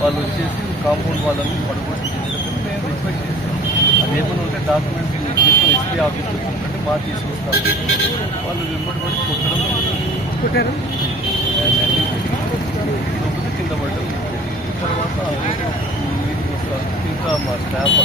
వాళ్ళు వచ్చేసి కాంపౌండ్ వాళ్ళని పడుకోవడం మేము రిక్వెస్ట్ చేస్తాం. అది ఏమైనా ఉంటే డాక్యుమెంట్ తీసుకొని ఎస్పీ ఆఫీస్కి వచ్చినట్టు మా తీసుకొస్తాం వాళ్ళు వెంబడి పడి కొట్టడం కొట్టారు? లోపల కింద పడడం తర్వాత వీటికి వస్తారు. ఇంకా మా స్టాఫ్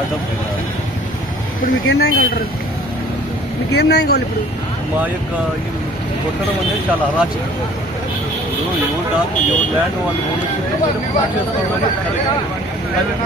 అడ్డం ఇప్పుడు మీకు ఏం న్యాయం కావాలి మీకు ఏం న్యాయం కావాలి ఇప్పుడు? మా యొక్క కొట్టడం అనేది చాలా అరాచకం. ఎవరు డాకు ఎవరు ల్యాండ్ వాళ్ళు ఓనర్షిప్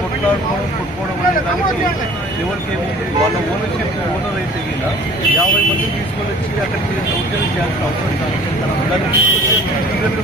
కొట్లాడుకోవడం కొట్టుకోవడం అనే దానికి ఎవరికి వాళ్ళ ఓనర్షిప్ ఓనర్ అయితే కదా యాభై మంది తీసుకొని వచ్చి అక్కడికి ఉద్యోగం చేయాల్సిన అవసరం కాదు దాన్ని తీసుకొచ్చి లీగల్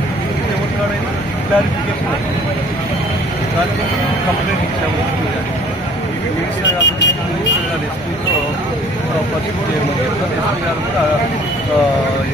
ఎవరి కాడైనా క్లారిఫికేషన్ దానికి కంప్లైంట్ ఇచ్చాము మినిస్టర్ గారు మినిస్టర్ గారు ఎస్పీతో పరిస్థితి ఎస్పీ గారు కూడా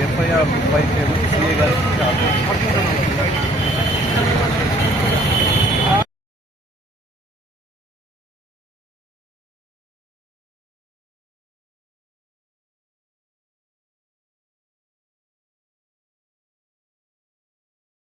ఎఫ్ఐఆర్ ఫైల్ చేయమని సిఏ గారు